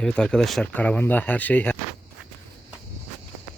Evet arkadaşlar karavanda her şey her...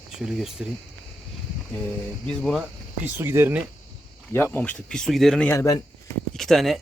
şöyle göstereyim. Ee, biz buna pis su giderini yapmamıştık. Pis su giderini yani ben iki tane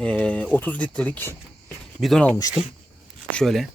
ee, 30 litrelik bidon almıştım. Şöyle.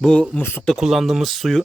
Bu muslukta kullandığımız suyu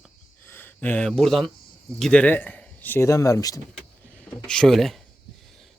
ee, buradan gidere şeyden vermiştim. Şöyle.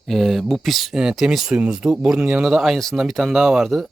Ee, bu pis e, temiz suyumuzdu. Bunun yanında da aynısından bir tane daha vardı.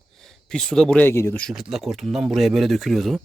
Pis su da buraya geliyordu. Şu gırtlak hortumdan buraya böyle dökülüyordu.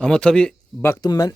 Ama tabi baktım ben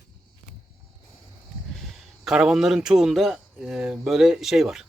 karavanların çoğunda e, böyle şey var.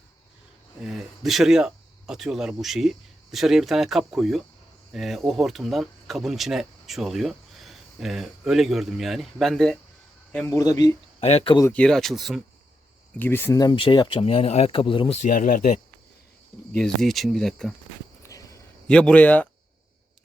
E, dışarıya atıyorlar bu şeyi. Dışarıya bir tane kap koyuyor. E, o hortumdan kabın içine şu oluyor. E, öyle gördüm yani. Ben de hem burada bir ayakkabılık yeri açılsın gibisinden bir şey yapacağım. Yani ayakkabılarımız yerlerde gezdiği için bir dakika. Ya buraya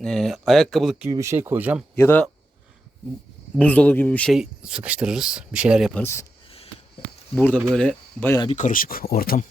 e, ayakkabılık gibi bir şey koyacağım ya da buzdolabı gibi bir şey sıkıştırırız. Bir şeyler yaparız. Burada böyle bayağı bir karışık ortam.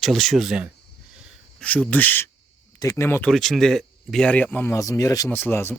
Çalışıyoruz yani. Şu dış tekne motoru içinde bir yer yapmam lazım. Yer açılması lazım.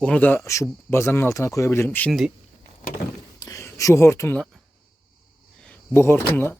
Onu da şu bazanın altına koyabilirim. Şimdi şu hortumla bu hortumla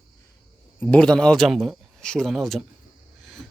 buradan alacağım bunu. Şuradan alacağım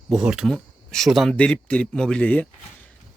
bu hortumu. Şuradan delip delip mobilyayı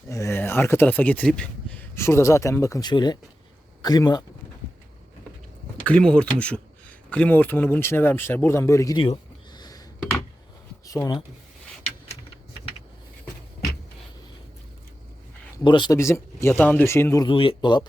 eee, arka tarafa getirip şurada zaten bakın şöyle klima klima hortumu şu. Klima hortumunu bunun içine vermişler. Buradan böyle gidiyor. Sonra burası da bizim yatağın döşeğin durduğu dolap.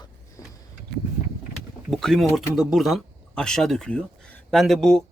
Bu klima hortumu da buradan aşağı dökülüyor. Ben de bu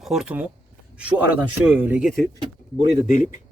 hortumu şu aradan şöyle getirip burayı da delip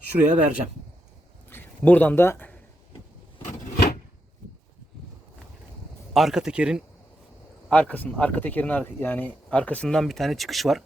şuraya vereceğim. Buradan da arka tekerin arkasının arka tekerin yani arkasından bir tane çıkış var.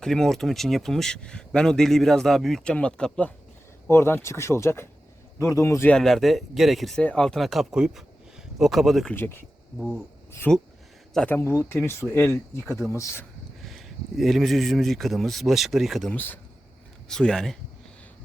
Klima hortumu için yapılmış. Ben o deliği biraz daha büyüteceğim matkapla. Oradan çıkış olacak. Durduğumuz yerlerde gerekirse altına kap koyup o kaba dökülecek bu su. Zaten bu temiz su. El yıkadığımız, elimizi yüzümüzü yıkadığımız, bulaşıkları yıkadığımız su yani.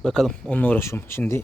Bakalım onunla uğraşıyorum. Şimdi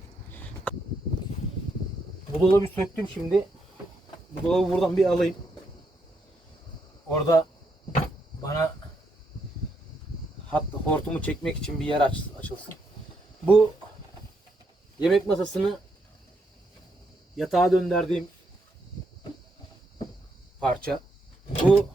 bu dolabı söktüm şimdi. Bu dolabı buradan bir alayım. Orada bana hat hortumu çekmek için bir yer aç, açılsın. Bu yemek masasını yatağa döndürdüğüm parça. Bu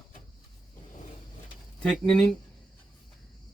teknenin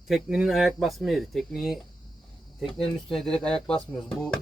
teknenin ayak basma yeri. Tekneyi teknenin üstüne direkt ayak basmıyoruz. Bu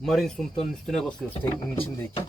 marin suntanın üstüne basıyoruz teknenin içindeyken.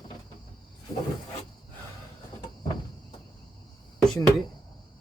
Şimdi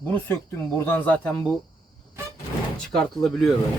bunu söktüm. Buradan zaten bu çıkartılabiliyor böyle.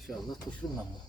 İnşallah taşırım ben bunu.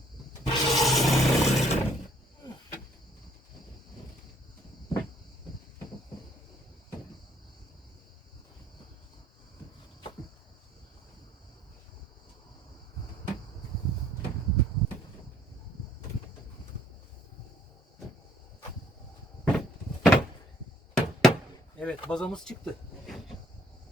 Evet bazamız çıktı.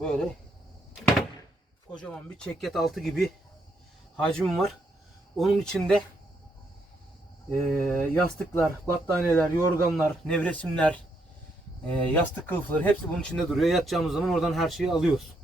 Böyle kocaman bir çeket altı gibi hacim var. Onun içinde eee, yastıklar, battaniyeler, yorganlar, nevresimler, eee, yastık kılıfları hepsi bunun içinde duruyor. Yatacağımız zaman oradan her şeyi alıyoruz.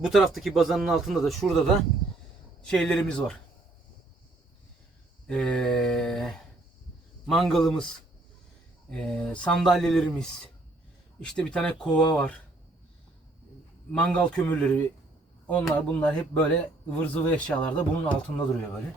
Bu taraftaki bazanın altında da şurada da şeylerimiz var. Eee, mangalımız, eee, sandalyelerimiz, işte bir tane kova var. Mangal kömürleri, onlar bunlar hep böyle ıvır zıvır eşyalarda bunun altında duruyor böyle.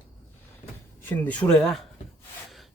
Şimdi şuraya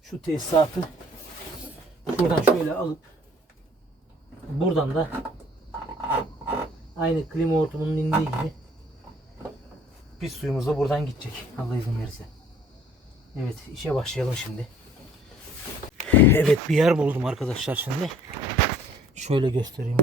şu tesisatı buradan şöyle alıp buradan da aynı klima hortumunun indiği gibi pis suyumuz da buradan gidecek. Allah izin verirse. Evet işe başlayalım şimdi. Evet bir yer buldum arkadaşlar şimdi. Şöyle göstereyim.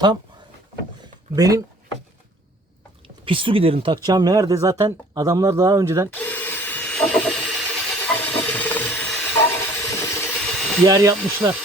Tam benim pis su giderim takacağım yerde zaten adamlar daha önceden yer yapmışlar.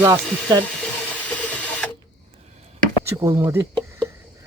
Lastikten Çık.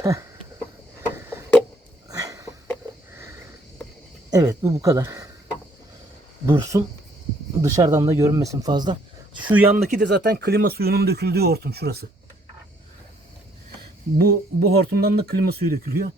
Heh. Evet bu bu kadar. Dursun. Dışarıdan da görünmesin fazla. Şu yandaki de zaten klima suyunun döküldüğü hortum şurası. Bu bu hortumdan da klima suyu dökülüyor.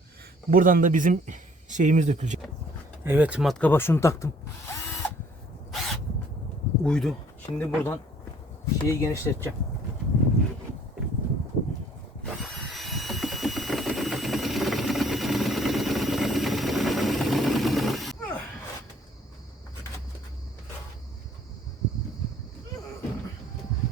Buradan da bizim şeyimiz dökülecek. Evet matkaba şunu taktım. Uydu. Şimdi buradan şeyi genişleteceğim.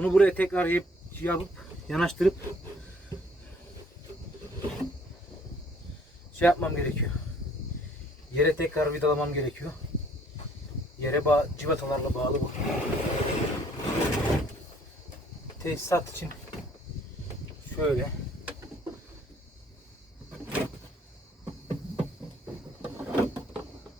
Bunu buraya tekrar yap, yapıp yanaştırıp şey yapmam gerekiyor. Yere tekrar vidalamam gerekiyor. Yere bağ, civatalarla bağlı bu. Tesisat için şöyle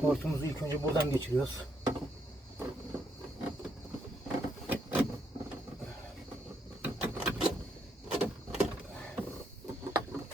Hortumuzu ilk önce buradan geçiriyoruz.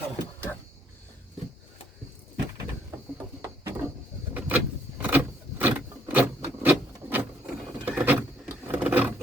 Tamam.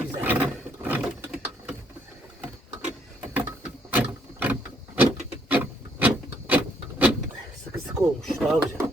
Güzel. Sıkı sıkı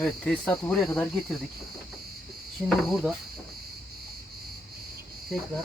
Evet tesisatı buraya kadar getirdik. Şimdi burada tekrar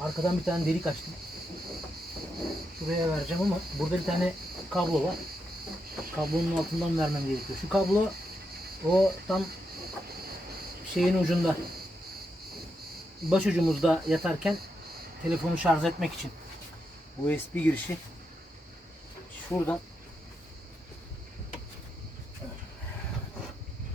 arkadan bir tane delik açtım. Şuraya vereceğim ama burada bir tane kablo var. Kablonun altından vermem gerekiyor. Şu kablo o tam şeyin ucunda baş ucumuzda yatarken telefonu şarj etmek için USB girişi şuradan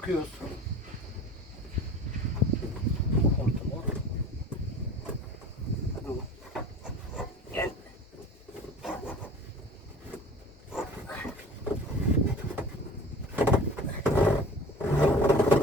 takıyoruz. Hortumu. Dur. Gel.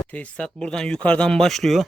Tesisat buradan yukarıdan başlıyor.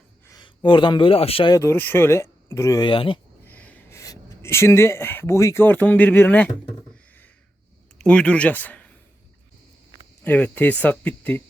Oradan böyle aşağıya doğru şöyle duruyor yani. Şimdi bu iki hortumu birbirine uyduracağız. Evet tesisat bitti.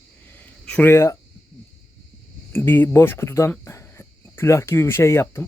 Şuraya bir boş kutudan külah gibi bir şey yaptım.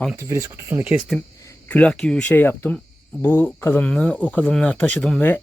Antifriz kutusunu kestim. Külah gibi bir şey yaptım. Bu kalınlığı o kalınlığa taşıdım ve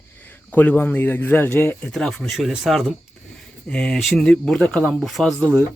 kolibanlığıyla güzelce etrafını şöyle sardım. Ee, şimdi burada kalan bu fazlalığı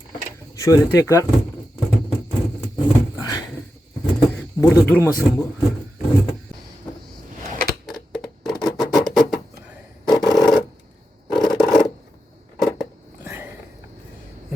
şöyle tekrar burada durmasın bu.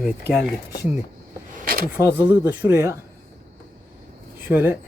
Evet geldi. Şimdi bu fazlalığı da şuraya şöyle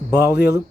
bağlayalım.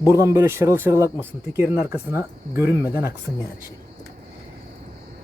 Buradan böyle şarıl şarıl akmasın. Tekerin arkasına görünmeden aksın yani şey.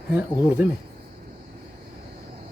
He, olur değil mi?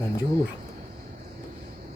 Bence olur.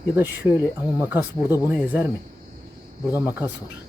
Ya da şöyle ama makas burada bunu ezer mi? Burada makas var.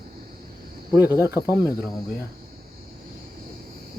Buraya kadar kapanmıyordur ama bu ya.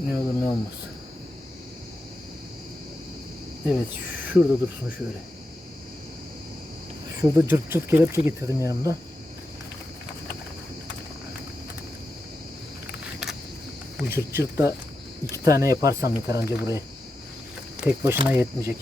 Ne olur ne olmaz. Evet şurada dursun şöyle. Şurada cırt cırt kelepçe getirdim yanımda. Bu cırt cırt da iki tane yaparsam yeter anca buraya. Tek başına yetmeyecek.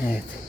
Evet.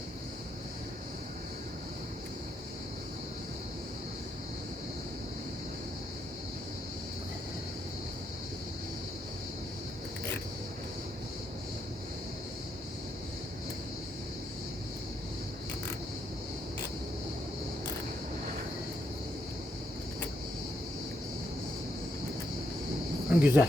Güzel.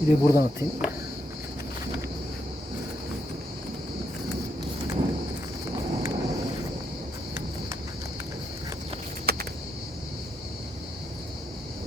Bir de buradan atayım.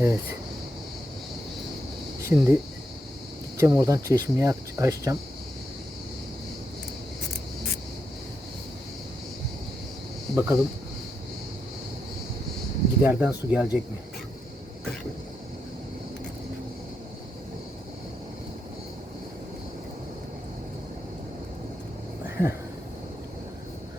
Evet. Şimdi gideceğim oradan çeşmeyi aç- açacağım. Bakalım giderden su gelecek mi?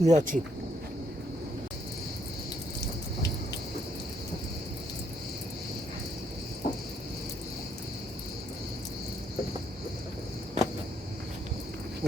Suyu açayım.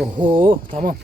Oho tamam.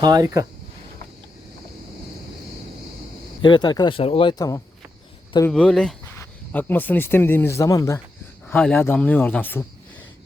Harika. Evet arkadaşlar olay tamam. Tabi böyle akmasını istemediğimiz zaman da hala damlıyor oradan su.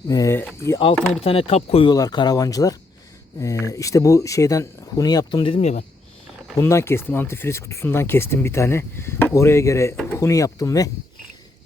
Ee, altına bir tane kap koyuyorlar karavancılar. Ee, işte bu şeyden huni yaptım dedim ya ben. Bundan kestim. Antifriz kutusundan kestim bir tane. Oraya göre huni yaptım ve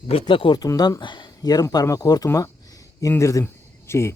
gırtlak hortumdan yarım parmak hortuma indirdim şeyi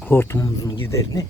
hortumumuzun giderini.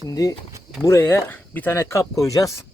Şimdi buraya bir tane kap koyacağız.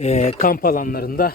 Ee, kamp alanlarında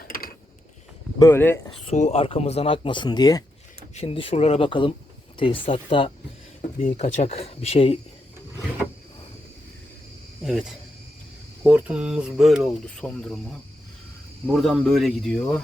böyle su arkamızdan akmasın diye. Şimdi şuralara bakalım. Tesisatta bir kaçak bir şey. Evet. Hortumumuz böyle oldu son durumu. Buradan böyle gidiyor.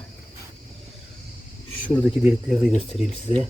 Şuradaki delikleri de göstereyim size.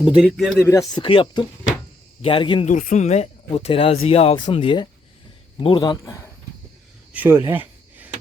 Bu delikleri de biraz sıkı yaptım. Gergin dursun ve o teraziyi alsın diye. Buradan şöyle.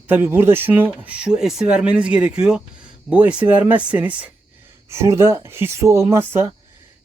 Tabi burada şunu şu esi vermeniz gerekiyor. Bu esi vermezseniz şurada hiç su olmazsa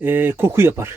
e, koku yapar.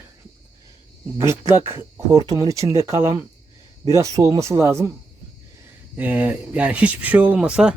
Gırtlak hortumun içinde kalan biraz su olması lazım. E, yani hiçbir şey olmasa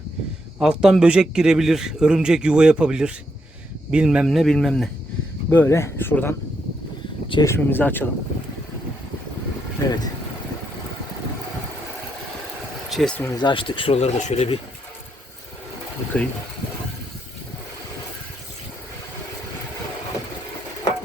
alttan böcek girebilir, örümcek yuva yapabilir. Bilmem ne bilmem ne. Böyle şuradan çeşmemizi açalım. Evet. Çeşmemizi açtık. Şuraları da şöyle bir yıkayayım.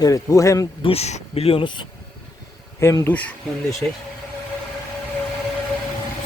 Evet bu hem duş biliyorsunuz. Hem duş hem de şey.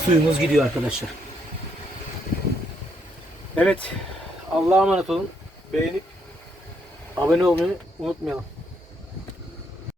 Suyumuz gidiyor arkadaşlar. Evet. Allah'a emanet olun. Beğenip abone olmayı unutmayalım.